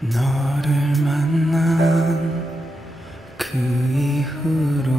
너를 만난 그 이후로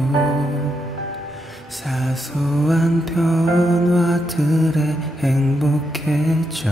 사소한 변화들에 행복해져.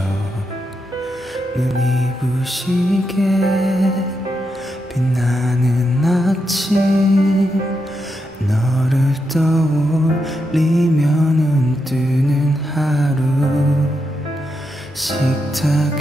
눈이 부시게 빛나는 아침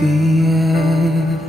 위에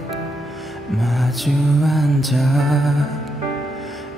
마주 앉아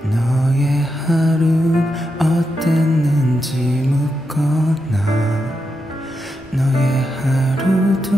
너의 하루 어땠는지 묻거나 너의 하루도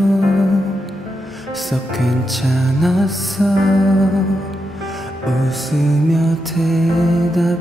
썩 괜찮았어. 웃으며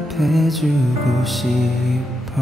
대답해주고 싶어.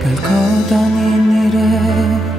별것 아닌 일에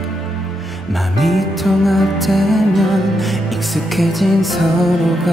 통할 때면 익숙해진 서로가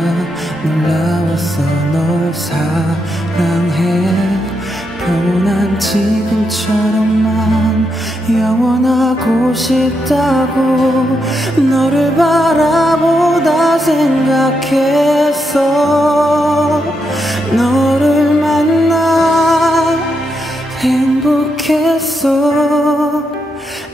놀라웠어 널 사랑해. 평온한 지금처럼만 영원하고 싶다고 너를 바라보다 생각했어. 너를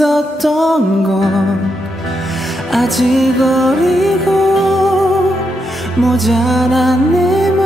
있었던 건 아직 어리고 모자란 내 맘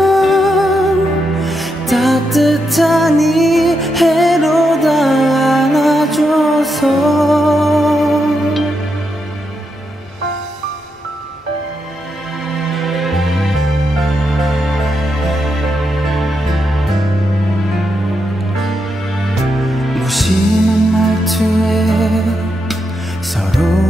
따뜻한 이 해로 다 안아줘서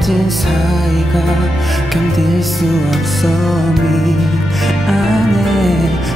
차가워진 사이가 견딜 수 없어 미안해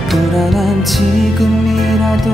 불안한 지금이라도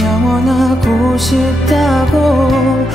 영원하고 싶다고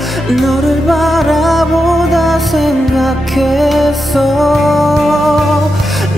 너를 바라보다 생각했어.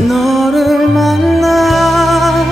너를 만나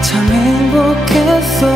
참 행복했어.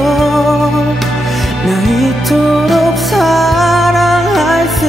나 이토록 사랑할 수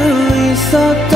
있었던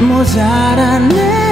모자란 내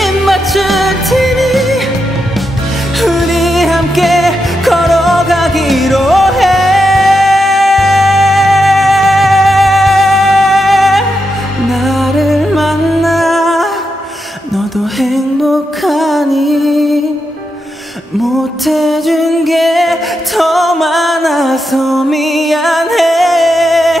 게 더 많아서 미안해.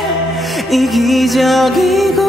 이기적이고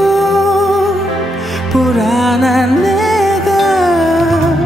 불안한 내가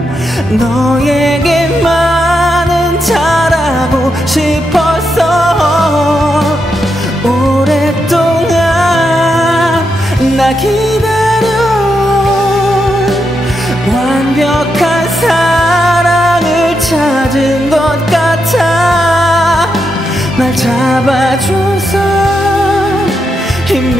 너에게만은 잘하고 싶었어